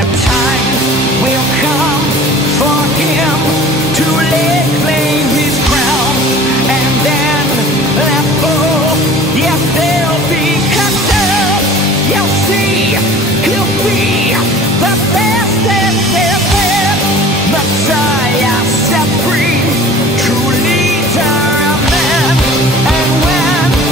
September.